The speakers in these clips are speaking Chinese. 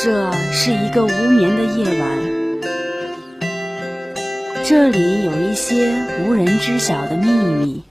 这是一个无眠的夜晚，这里有一些无人知晓的秘密。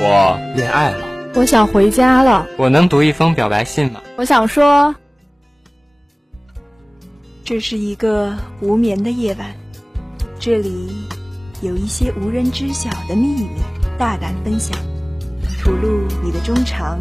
我恋爱了，我想回家了。我能读一封表白信吗？我想说，这是一个无眠的夜晚，这里有一些无人知晓的秘密，大胆分享，吐露你的衷肠，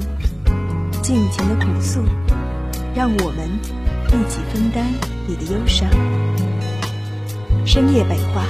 尽情的朴诉，让我们一起分担你的忧伤。深夜北话，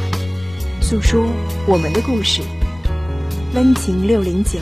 诉说我们的故事。温情六零九，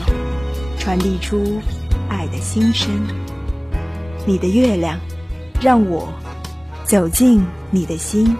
传递出爱的心声。你的月亮，让我走进你的心。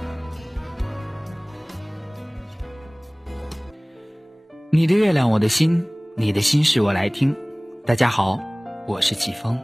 你的月亮，我的心，你的心事我来听。大家好，我是季风。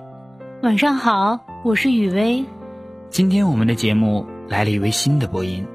晚上好，我是雨薇。今天我们的节目来了一位新的播音，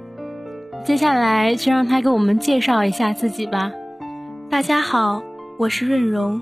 接下来就让他给我们介绍一下自己吧。大家好，我是润荣。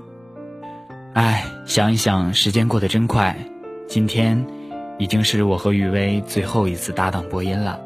哎，想一想，时间过得真快，今天已经是我和雨薇最后一次搭档播音了。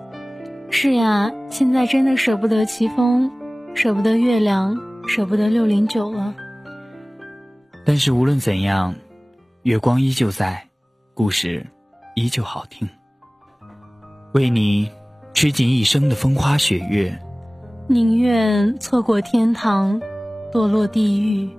是呀，现在真的舍不得齐峰，舍不得月亮，舍不得六零九了。但是无论怎样，月光依旧在，故事依旧好听。为你吃尽一生的风花雪月，宁愿错过天堂。堕落地狱。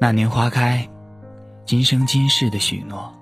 那年花开，今生今世的许诺，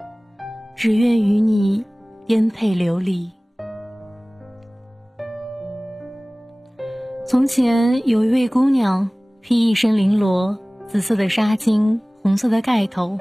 只愿与你颠沛流离。从前有一位姑娘，披一身绫罗，紫色的纱巾，红色的盖头，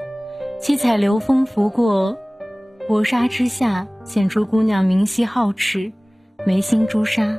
七彩流风拂过薄纱之下，显出姑娘明晰皓齿，眉心朱砂。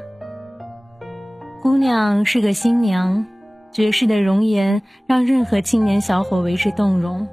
姑娘是个新娘。绝世的容颜让任何青年小伙为之动容，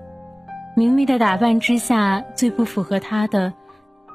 明媚的打扮之下，最不符合她的，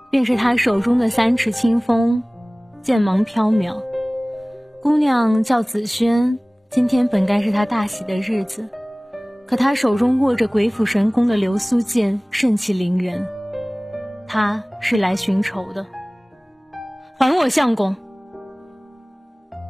便是她手中的三尺清风，剑芒飘渺。姑娘叫紫萱，今天本该是她大喜的日子，可他手中握着鬼斧神工的流苏剑，盛气凌人。他是来寻仇的，还我相公！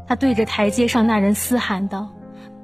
他对着台阶上那人嘶喊道。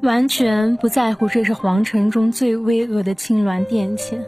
完全不在乎这是皇城中最巍峨的青鸾殿前，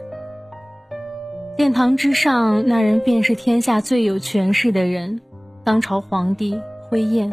殿堂之上，那人便是天下最有权势的人，当朝皇帝辉彦。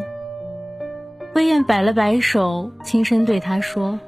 辉彦摆了摆手，轻声对他说：“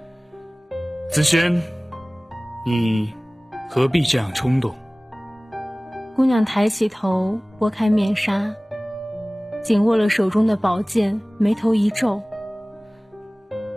紫萱，你何必这样冲动？”姑娘抬起头，拨开面纱，紧握了手中的宝剑，眉头一皱。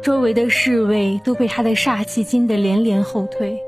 周围的侍卫都被他的煞气惊得连连后退。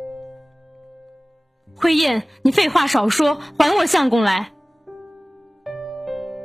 辉燕，你废话少说，还我相公来！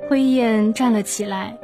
辉燕站了起来，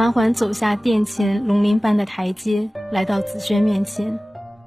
缓缓走下殿前龙鳞般的台阶，来到紫萱面前，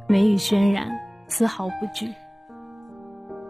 眉宇轩然，丝毫不惧。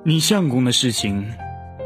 你相公的事情，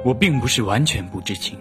我并不是完全不知情。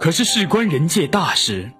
可是事关人界大事。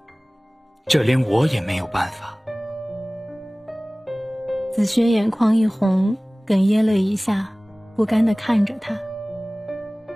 这连我也没有办法。紫萱眼眶一红，哽咽了一下，不甘的看着他。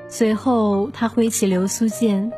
随后，他挥起流苏剑，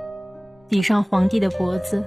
抵上皇帝的脖子。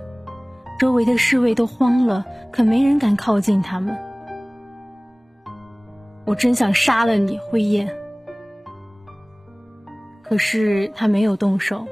周围的侍卫都慌了，可没人敢靠近他们。我真想杀了你，辉燕。可是他没有动手，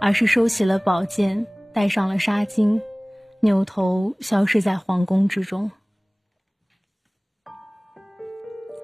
而是收起了宝剑，戴上了纱巾。扭头消失在皇宫之中。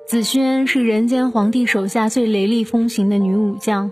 紫萱是人间皇帝手下最雷厉风行的女武将，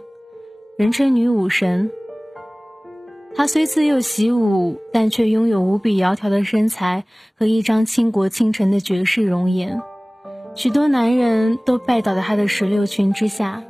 人称女武神。她虽自幼习武，但却拥有无比窈窕的身材和一张倾国倾城的绝世容颜，许多男人都拜倒在她的石榴裙之下，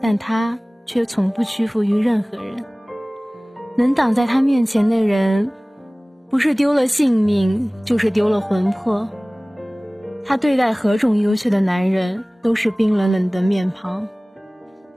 但她却从不屈服于任何人。能挡在她面前的人。不是丢了性命，就是丢了魂魄。她对待何种优秀的男人，都是冰冷冷的面庞。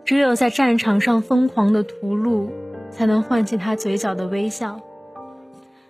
只有在战场上疯狂的屠戮，才能唤起他嘴角的微笑。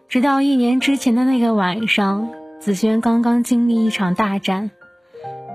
直到一年之前的那个晚上，紫萱刚刚经历一场大战，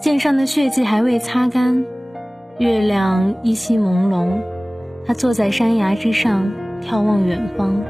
剑上的血迹还未擦干，月亮依稀朦胧，他坐在山崖之上，眺望远方。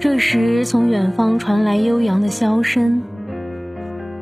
这时，从远方传来悠扬的箫声，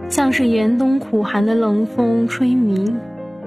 像是严冬苦寒的冷风吹鸣，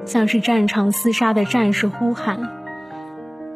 像是战场厮杀的战士呼喊，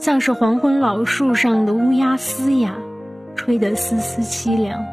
像是黄昏老树上的乌鸦嘶哑，吹得丝丝凄凉。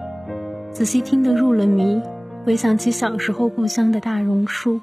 仔细听得入了迷，回想起小时候故乡的大榕树。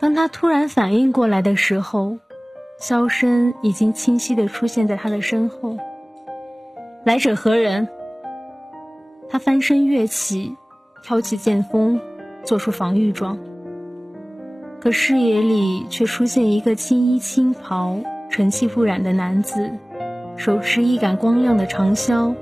当他突然反应过来的时候，箫声已经清晰地出现在他的身后。来者何人？他翻身跃起，挑起剑锋，做出防御状。可视野里却出现一个青衣青袍、尘气不染的男子，手持一杆光亮的长箫，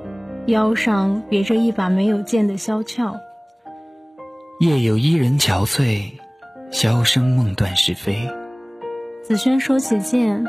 腰上别着一把没有剑的箫鞘。夜有伊人憔悴。箫声梦断是非。子轩收起剑，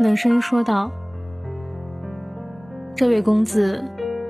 冷声说道：“这位公子，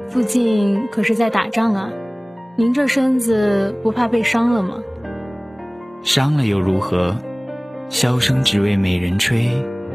附近可是在打仗啊？您这身子不怕被伤了吗？”伤了又如何？箫声只为美人吹，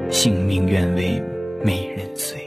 性命愿为美人随。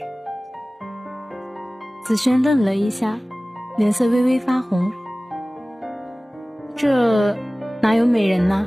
子轩愣了一下，脸色微微发红。这。哪有美人呢？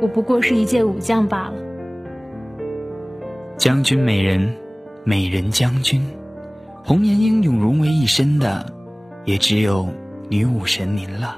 我不过是一介武将罢了。将军美人，美人将军，红颜英勇融为一身的，也只有女武神您了。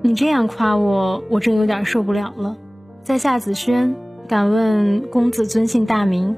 你这样夸我，我真有点受不了了。在下子轩，敢问公子尊姓大名？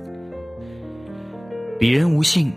鄙人无姓，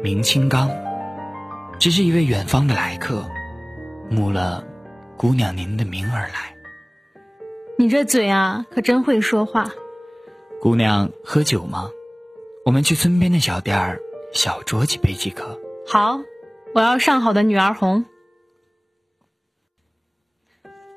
名青刚，只是一位远方的来客，慕了。姑娘，您的名而来。你这嘴啊，可真会说话。姑娘，喝酒吗？我们去村边的小店儿，小酌几杯即可。好，我要上好的女儿红。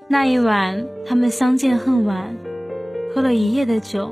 那一晚，他们相见恨晚，喝了一夜的酒，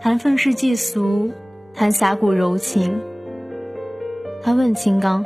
谈愤世嫉俗，谈侠骨柔情。他问青刚：“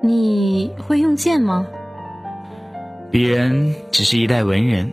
你会用剑吗？”鄙人只是一代文人，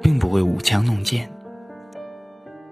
并不会舞枪弄剑。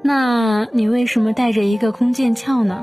那你为什么带着一个空剑鞘呢？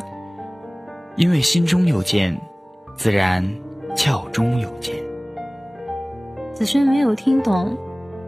因为心中有剑，自然鞘中有剑。子轩没有听懂，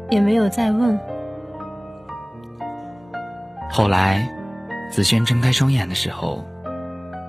也没有再问。后来，子轩睁开双眼的时候，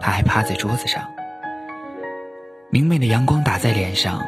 他还趴在桌子上，明媚的阳光打在脸上，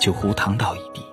就呼躺倒一地。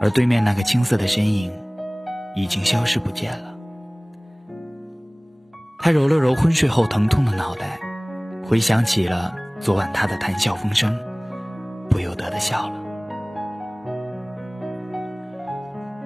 而对面那个青色的身影，已经消失不见了。他揉了揉昏睡后疼痛的脑袋，回想起了昨晚他的谈笑风生，不由得的笑了。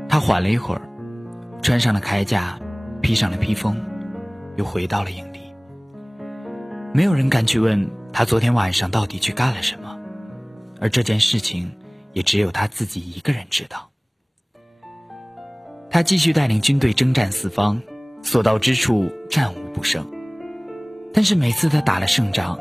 他缓了一会儿，穿上了铠甲，披上了披风，又回到了营地。没有人敢去问他昨天晚上到底去干了什么，而这件事情。也只有他自己一个人知道。他继续带领军队征战四方，所到之处战无不胜。但是每次他打了胜仗，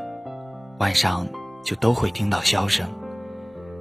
晚上就都会听到箫声，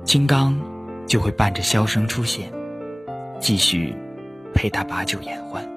金刚就会伴着箫声出现，继续陪他把酒言欢。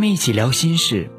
他们一起聊心事，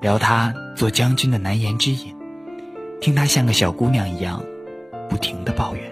聊他做将军的难言之隐，听他像个小姑娘一样，不停的抱怨。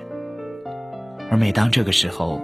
而每当这个时候，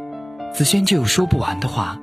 子轩就有说不完的话，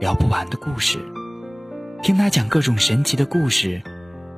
聊不完的故事，听他讲各种神奇的故事，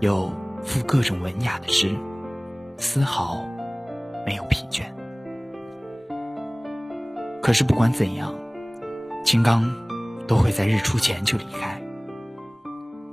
又赋各种文雅的诗，丝毫没有疲倦。可是不管怎样，青刚都会在日出前就离开。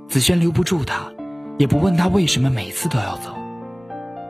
子轩留不住他，也不问他为什么每次都要走，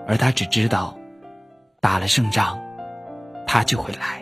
而他只知道，打了胜仗，他就会来。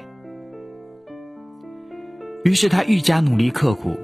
于是他愈加努力刻苦，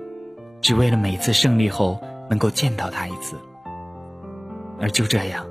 只为了每次胜利后能够见到他一次。而就这样，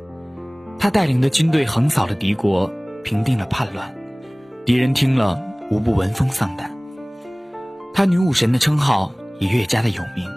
他带领的军队横扫了敌国，平定了叛乱，敌人听了无不闻风丧胆。他女武神的称号也越加的有名，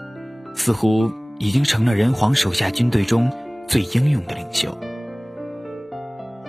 似乎已经成了人皇手下军队中最英勇的领袖。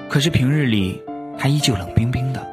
可是平日里，他依旧冷冰冰的，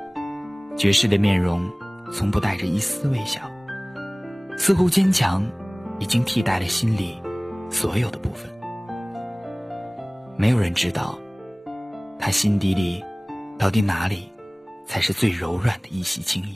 绝世的面容。从不带着一丝微笑，似乎坚强已经替代了心里所有的部分。没有人知道，他心底里到底哪里才是最柔软的一袭轻衣。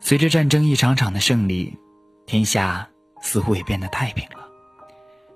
随着战争一场场的胜利，天下似乎也变得太平了，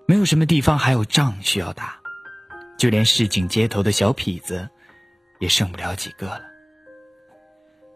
没有什么地方还有仗需要打，就连市井街头的小痞子，也剩不了几个了。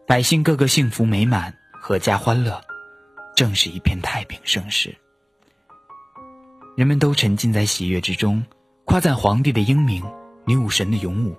百姓个个幸福美满，阖家欢乐，正是一片太平盛世。人们都沉浸在喜悦之中，夸赞皇帝的英明，女武神的勇武。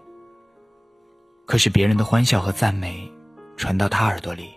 可是别人的欢笑和赞美，传到他耳朵里，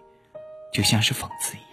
就像是讽刺一样，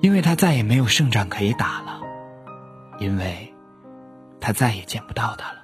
因为他再也没有胜仗可以打了，因为他再也见不到他了。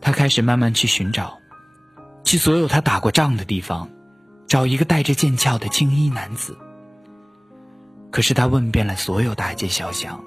他开始慢慢去寻找，去所有他打过仗的地方，找一个带着剑鞘的青衣男子。可是他问遍了所有大街小巷，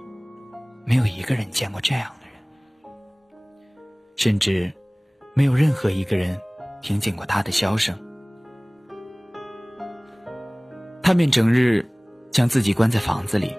没有一个人见过这样的人，甚至没有任何一个人听见过他的箫声。他便整日将自己关在房子里，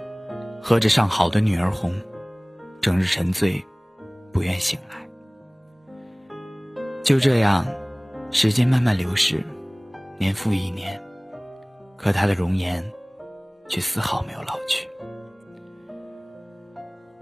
喝着上好的女儿红，整日沉醉，不愿醒来。就这样，时间慢慢流逝，年复一年，可他的容颜却丝毫没有老去。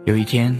有一天，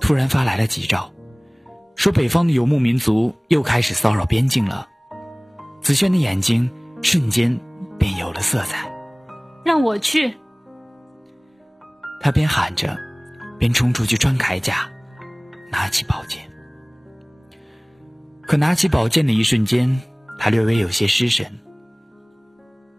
突然发来了急诏，说北方的游牧民族又开始骚扰边境了。紫萱的眼睛瞬间便有了色彩，让我去。他边喊着，边冲出去穿铠甲，拿起宝剑。可拿起宝剑的一瞬间，他略微有些失神。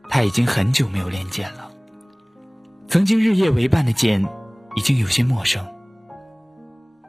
他已经很久没有练剑了，曾经日夜为伴的剑已经有些陌生。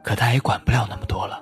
可他也管不了那么多了。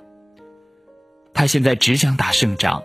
他现在只想打胜仗，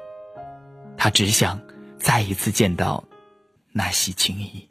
他只想再一次见到那袭青衣。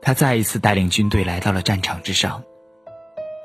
他再一次带领军队来到了战场之上，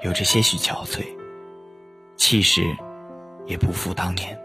有着些许憔悴，气势。也不复当年，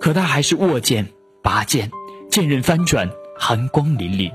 可他还是握剑、拔剑，剑刃翻转，寒光凛凛。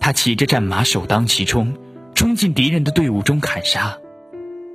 他骑着战马，首当其冲，冲进敌人的队伍中砍杀，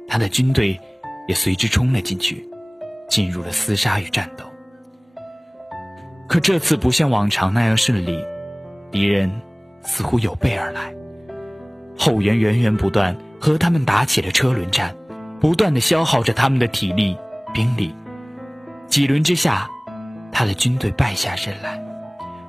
他的军队也随之冲了进去，进入了厮杀与战斗。可这次不像往常那样顺利，敌人似乎有备而来，后援源源不断，和他们打起了车轮战，不断的消耗着他们的体力。兵力几轮之下，他的军队败下阵来，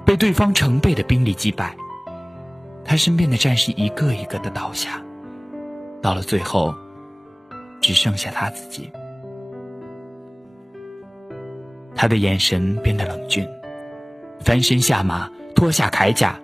被对方成倍的兵力击败。他身边的战士一个一个的倒下，到了最后，只剩下他自己。他的眼神变得冷峻，翻身下马，脱下铠甲。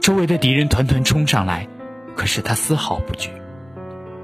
周围的敌人团团冲上来，可是他丝毫不惧，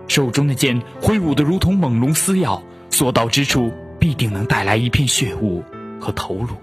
手中的剑挥舞的如同猛龙撕咬。所到之处，必定能带来一片血雾和头颅。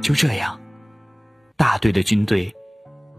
就这样，大队的军队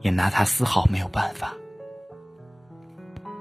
也拿他丝毫没有办法。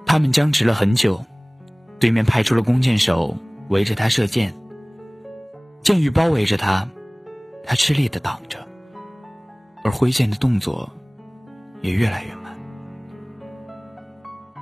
他们僵持了很久，对面派出了弓箭手围着他射箭。箭雨包围着他，他吃力的挡着，而挥剑的动作也越来越慢，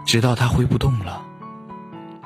直到他挥不动了。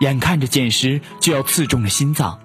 眼看着剑矢就要刺中了心脏，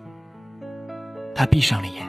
他闭上了眼，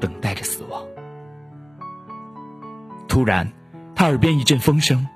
等待着死亡。突然，他耳边一阵风声，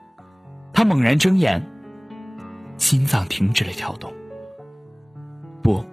他猛然睁眼，心脏停止了跳动。不，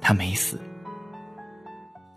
他没死，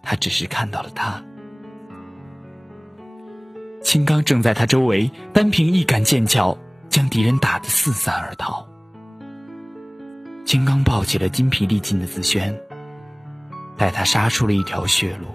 他只是看到了他。青刚正在他周围，单凭一杆剑鞘，将敌人打得四散而逃。金刚抱起了筋疲力尽的紫萱，带他杀出了一条血路，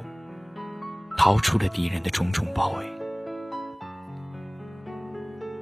逃出了敌人的重重包围。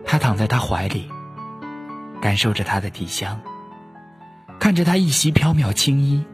他躺在他怀里，感受着他的体香，看着他一袭飘渺青衣，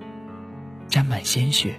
沾满鲜血。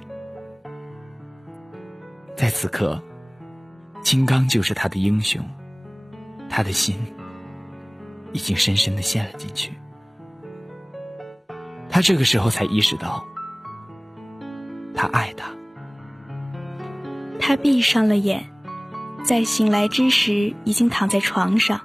在此刻，金刚就是他的英雄，他的心已经深深的陷了进去。他这个时候才意识到，他爱他。他闭上了眼，在醒来之时已经躺在床上。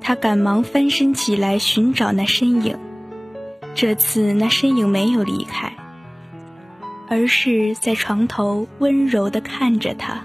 他赶忙翻身起来寻找那身影，这次那身影没有离开，而是在床头温柔地看着他。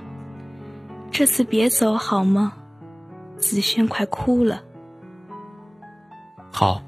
这次别走好吗？子轩快哭了。好，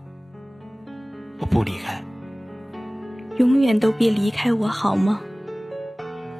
我不离开。永远都别离开我好吗？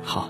好，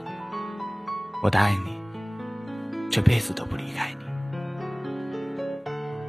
我答应你，这辈子都不离开你。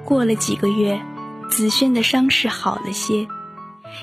过了几个月，子轩的伤势好了些，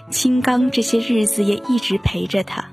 青刚这些日子也一直陪着他。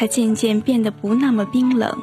她渐渐变得不那么冰冷，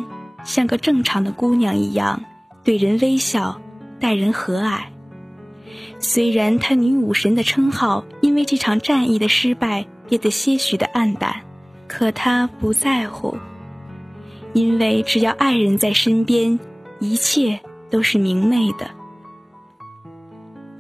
像个正常的姑娘一样，对人微笑，待人和蔼。虽然他女武神的称号因为这场战役的失败变得些许的暗淡，可他不在乎，因为只要爱人在身边，一切都是明媚的。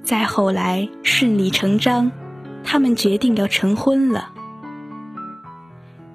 再后来，顺理成章，他们决定要成婚了。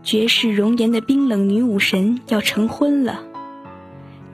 绝世容颜的冰冷女武神要成婚了，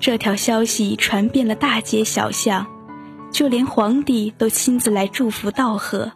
这条消息传遍了大街小巷，就连皇帝都亲自来祝福道贺。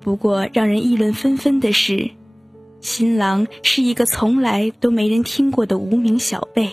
不过，让人议论纷纷的是，新郎是一个从来都没人听过的无名小辈。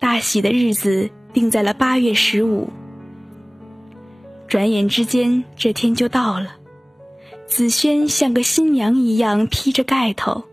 大喜的日子定在了八月十五。转眼之间，这天就到了。紫萱像个新娘一样披着盖头，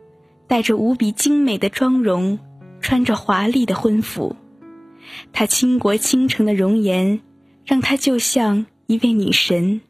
带着无比精美的妆容，穿着华丽的婚服。她倾国倾城的容颜，让她就像一位女神。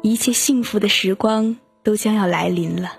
一切幸福的时光都将要来临了。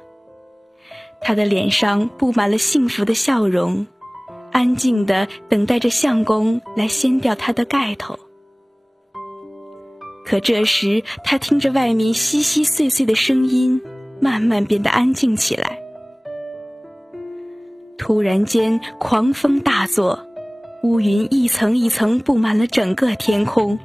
她的脸上布满了幸福的笑容，安静的等待着相公来掀掉她的盖头。可这时，他听着外面稀稀碎碎的声音，慢慢变得安静起来。突然间，狂风大作，乌云一层一层布满了整个天空，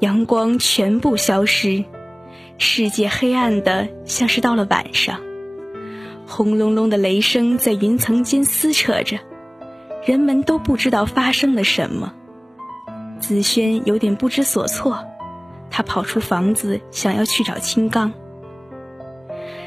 阳光全部消失，世界黑暗的像是到了晚上。轰隆隆的雷声在云层间撕扯着，人们都不知道发生了什么。子轩有点不知所措。他跑出房子，想要去找青刚。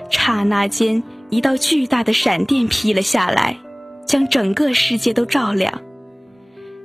刹那间，一道巨大的闪电劈了下来，将整个世界都照亮。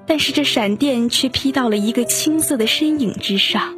但是这闪电却劈到了一个青色的身影之上。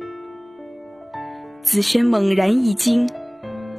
紫萱猛然一惊，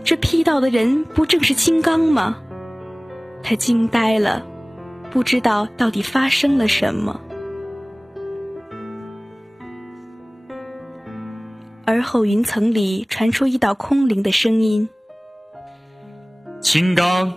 这劈到的人不正是青刚吗？他惊呆了，不知道到底发生了什么。而后，云层里传出一道空灵的声音：“青刚，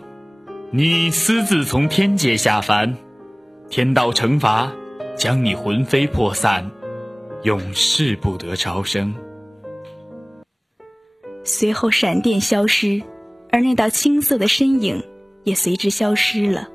你私自从天界下凡，天道惩罚，将你魂飞魄散，永世不得超生。”随后，闪电消失，而那道青色的身影也随之消失了。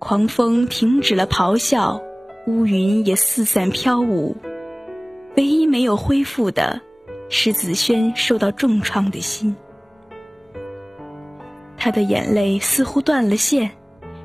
狂风停止了咆哮，乌云也四散飘舞。唯一没有恢复的，是子轩受到重创的心。他的眼泪似乎断了线，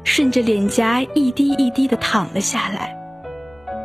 顺着脸颊一滴一滴的淌了下来。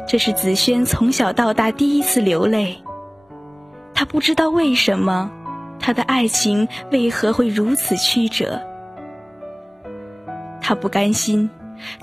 这是子轩从小到大第一次流泪。他不知道为什么，他的爱情为何会如此曲折。他不甘心，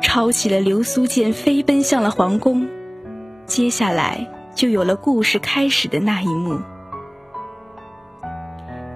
抄起了流苏剑，飞奔向了皇宫。接下来。就有了故事开始的那一幕。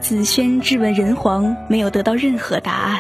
紫萱质问人皇，没有得到任何答案。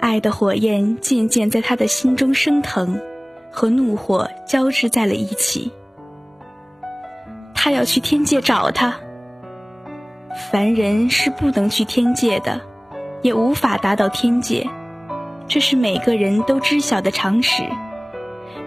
爱的火焰渐渐在他的心中升腾，和怒火交织在了一起。他要去天界找他。凡人是不能去天界的，也无法达到天界，这是每个人都知晓的常识。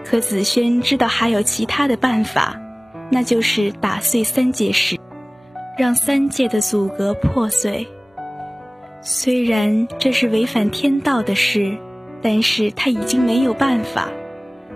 可紫萱知道还有其他的办法。那就是打碎三界石，让三界的阻隔破碎。虽然这是违反天道的事，但是他已经没有办法。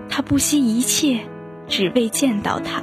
他不惜一切，只为见到他。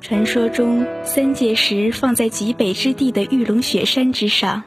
传说中，三界石放在极北之地的玉龙雪山之上，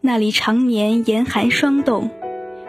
那里常年严寒霜冻，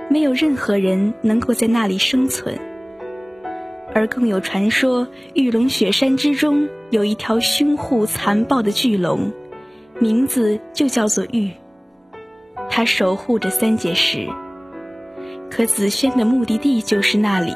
没有任何人能够在那里生存。而更有传说，玉龙雪山之中有一条凶护残暴的巨龙，名字就叫做玉。它守护着三界石，可紫萱的目的地就是那里，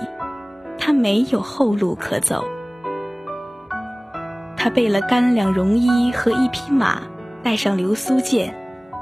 他没有后路可走。他备了干粮、绒衣和一匹马，带上流苏剑，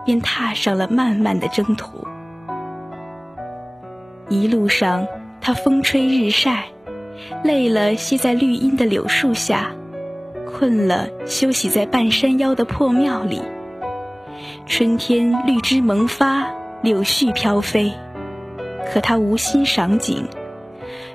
便踏上了漫漫的征途。一路上，他风吹日晒，累了歇在绿荫的柳树下，困了休息在半山腰的破庙里。春天绿枝萌发，柳絮飘飞，可他无心赏景，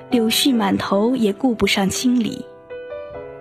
柳絮满头也顾不上清理。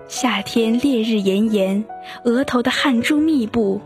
夏天烈日炎炎，额头的汗珠密布，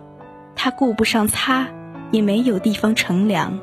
他顾不上擦，也没有地方乘凉。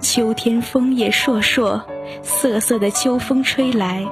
秋天枫叶烁烁，瑟瑟的秋风吹来，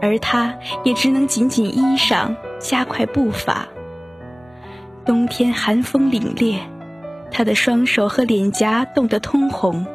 而他也只能紧紧衣裳，加快步伐。冬天寒风凛冽，他的双手和脸颊冻得通红，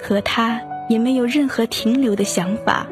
可他也没有任何停留的想法，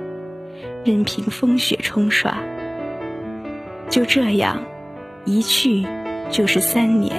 任凭风雪冲刷。就这样，一去就是三年。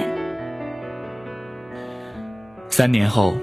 三年后，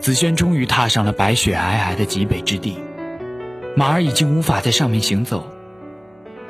紫萱终于踏上了白雪皑皑的极北之地，马儿已经无法在上面行走，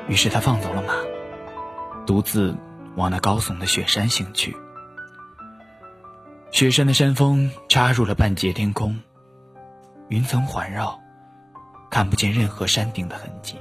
于是他放走了马，独自往那高耸的雪山行去。雪山的山峰插入了半截天空，云层环绕，看不见任何山顶的痕迹。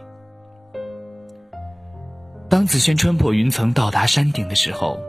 当紫萱穿破云层到达山顶的时候，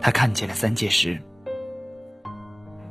他看见了三界石。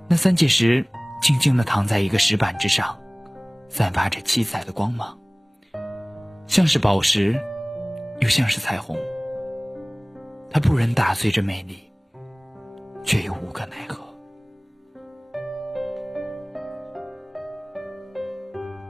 那三界石静静地躺在一个石板之上，散发着七彩的光芒，像是宝石，又像是彩虹。他不忍打碎这美丽，却又无可奈何。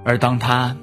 而当他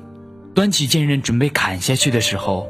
端起剑刃准备砍下去的时候，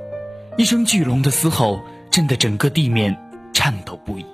一声巨龙的嘶吼，震得整个地面颤抖不已。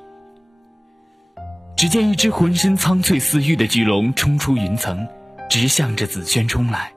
只见一只浑身苍翠似玉的巨龙冲出云层，直向着紫萱冲来。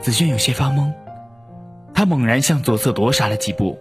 紫萱有些发懵，她猛然向左侧躲闪了几步，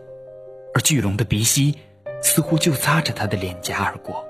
而巨龙的鼻息似乎就擦着她的脸颊而过。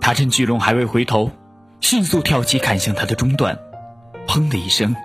他趁巨龙还未回头，迅速跳起砍向他的中段，砰的一声，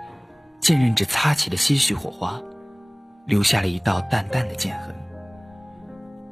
剑刃只擦起了些许火花。留下了一道淡淡的剑痕，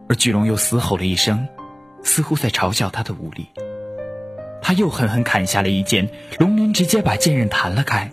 而巨龙又嘶吼了一声，似乎在嘲笑他的无力。他又狠狠砍下了一剑，龙鳞直接把剑刃弹了开。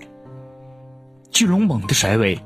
巨龙猛地甩尾，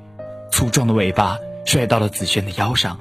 粗壮的尾巴甩到了紫萱的腰上，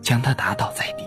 将他打倒在地。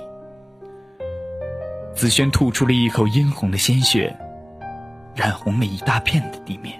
紫萱吐出了一口殷红的鲜血，染红了一大片的地面。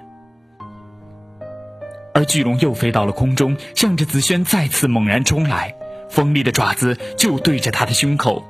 而巨龙又飞到了空中，向着紫萱再次猛然冲来，锋利的爪子就对着他的胸口，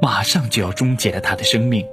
马上就要终结了他的生命。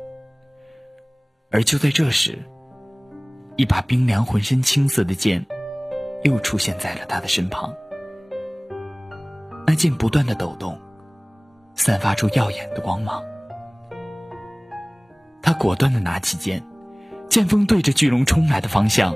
而就在这时，一把冰凉、浑身青色的剑，又出现在了他的身旁。那剑不断的抖动，散发出耀眼的光芒。他果断的拿起剑，剑锋对着巨龙冲来的方向。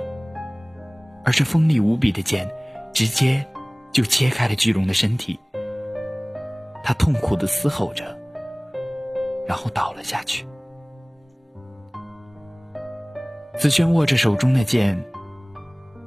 而这锋利无比的剑，直接就切开了巨龙的身体。他痛苦的嘶吼着，然后倒了下去。紫萱握着手中的剑，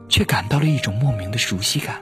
却感到了一种莫名的熟悉感。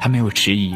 他没有迟疑，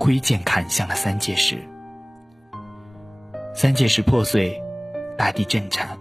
挥剑砍向了三界石。三界石破碎，大地震颤，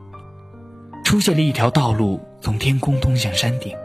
出现了一条道路。从天空通向山顶，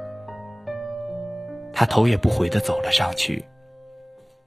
他头也不回的走了上去，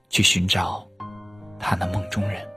去寻找他那梦中人。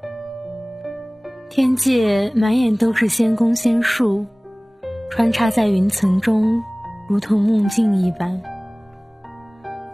天界满眼都是仙宫仙树，穿插在云层中，如同梦境一般。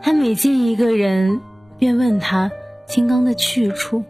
他每见一个人，便问他金刚的去处，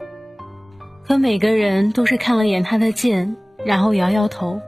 可每个人都是看了眼他的剑，然后摇摇头。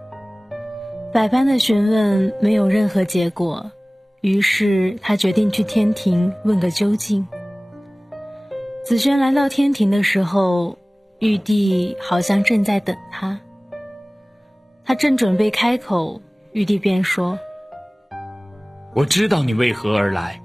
百般的询问没有任何结果，于是他决定去天庭问个究竟。紫萱来到天庭的时候，玉帝好像正在等他。他正准备开口，玉帝便说：“我知道你为何而来，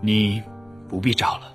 你不必找了。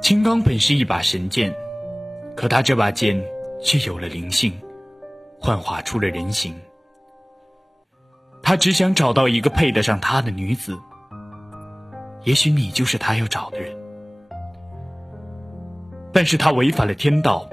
青钢本是一把神剑，可他这把剑却有了灵性，幻化出了人形。他只想找到一个配得上他的女子，也许你就是他要找的人。但是他违反了天道。”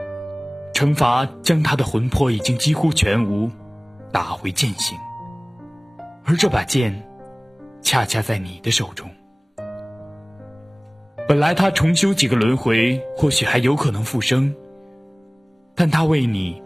惩罚将他的魂魄已经几乎全无，打回剑形。而这把剑，恰恰在你的手中。本来他重修几个轮回，或许还有可能复生，但他为你，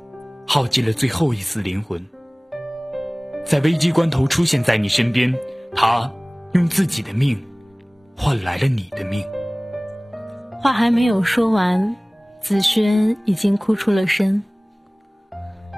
耗尽了最后一丝灵魂。在危机关头出现在你身边，他用自己的命，换来了你的命。话还没有说完。紫萱已经哭出了声。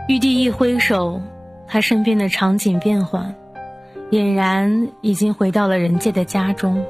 玉帝一挥手，他身边的场景变换，俨然已经回到了人界的家中。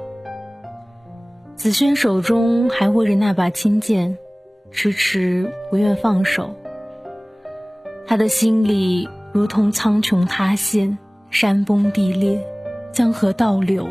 紫萱手中还握着那把青剑，迟迟不愿放手。他的心里如同苍穹塌陷，山崩地裂，江河倒流，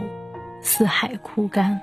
四海枯干。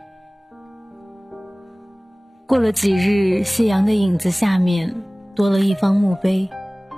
过了几日，夕阳的影子下面多了一方墓碑，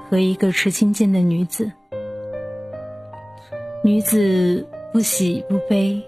和一个持青剑的女子。女子不喜不悲，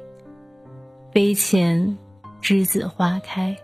碑前栀子花开。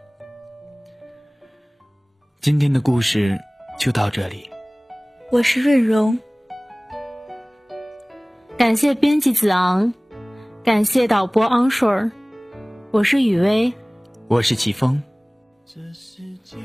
今天的故事就到这里。我是润荣，感谢编辑子昂，感谢导播昂水儿，我是雨薇，我是齐峰。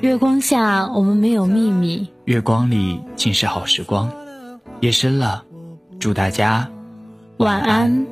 月光下，我们没有秘密。月光里尽是好时光。夜深了，祝大家晚安。